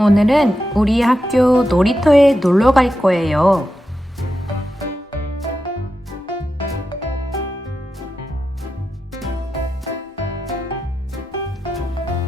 오늘은 우리 학교 놀이터에 놀러 갈 거예요.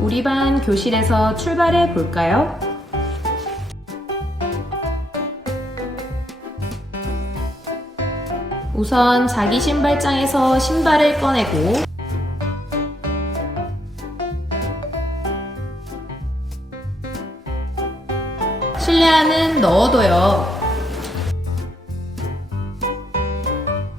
우리 반 교실에서 출발해 볼까요? 우선 자기 신발장에서 신발을 꺼내고 안은 넣어둬요.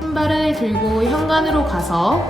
신발을 들고 현관으로 가서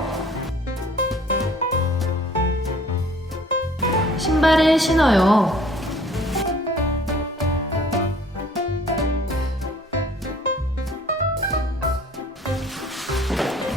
신발을 신어요.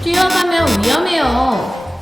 뛰어가면 위험해요.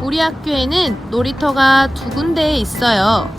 우리 학교에는 놀이터가 두 군데 있어요.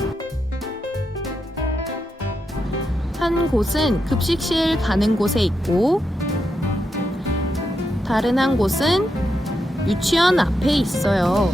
한 곳은 급식실 가는 곳에 있고, 다른 한 곳은 유치원 앞에 있어요.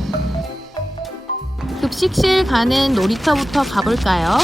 급식실 가는 놀이터부터 가볼까요?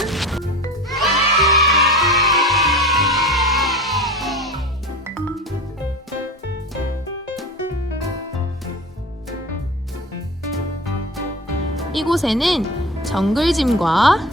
이곳에는 정글짐과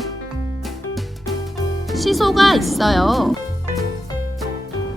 시소가 있어요.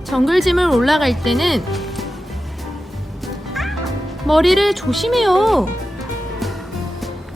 정글짐을 올라갈 때는 머리를 조심해요.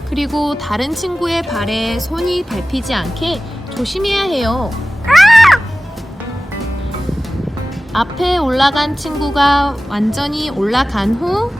그리고 다른 친구의 발에 손이 밟히지 않게 조심해야 해요. 앞에 올라간 친구가 완전히 올라간 후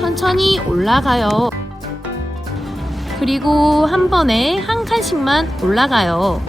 천천히 올라가요. 그리고 한 번에 한 칸씩만 올라가요.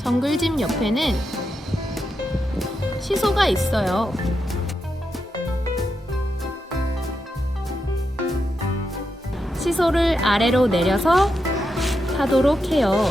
정글짐 옆에는 시소가 있어요. 시소를 아래로 내려서 타도록 해요.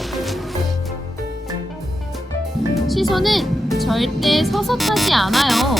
시소는 절대 서서 타지 않아요.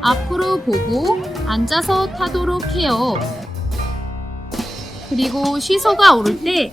앞으로 보고 앉아서 타도록 해요. 그리고 시소가 오를 때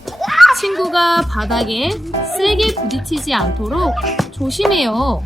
친구가 바닥에 세게 부딪히지 않도록 조심해요.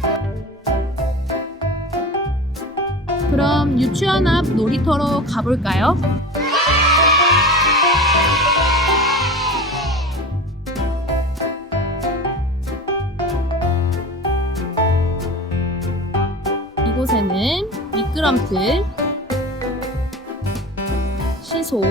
그럼 유치원 앞 놀이터로 가볼까요? 이곳에는 미끄럼틀, 시소,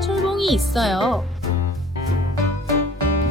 철봉이 있어요.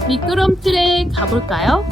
미끄럼틀에 가볼까요?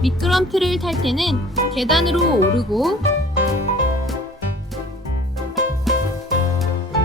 미끄럼틀을 탈 때는 계단으로 오르고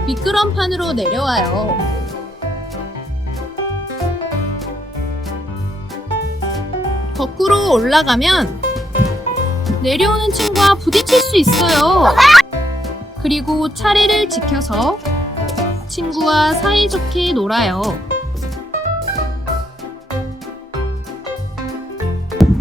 미끄럼판으로 내려와요. 거꾸로 올라가면 내려오는 친구와 부딪힐 수 있어요. 그리고 차례를 지켜서 친구와 사이좋게 놀아요.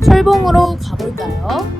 철봉으로 가볼까요?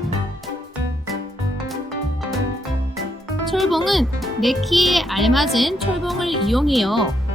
철봉은 내 키에 알맞은 철봉을 이용해요.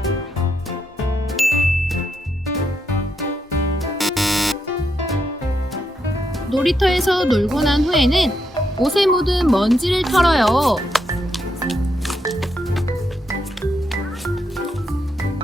놀이터에서 놀고 난 후에는 옷에 묻은 먼지를 털어요.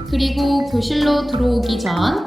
그리고 교실로 들어오기 전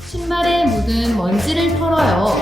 신발에 묻은 먼지를 털어요.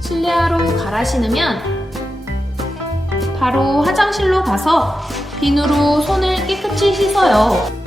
실내화로 갈아 신으면 바로 화장실로 가서 비누로 손을 깨끗이 씻어요.